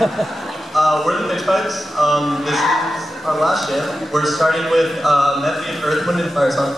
uh, we're the Pitch Pipes. Um, this is our last jam. We're starting with uh, Earth, Wind, and Fire song.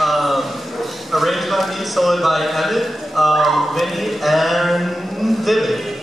Um, arranged by me, soloed by Evan, um, Vinny, and Vivid.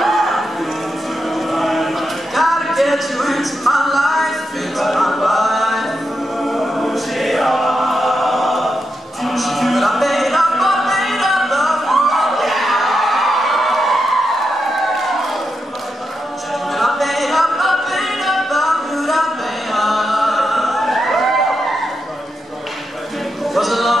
وسلم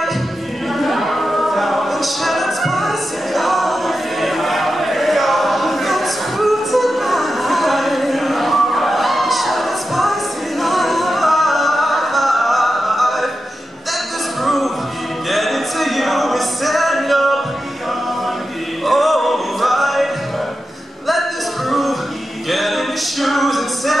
cruising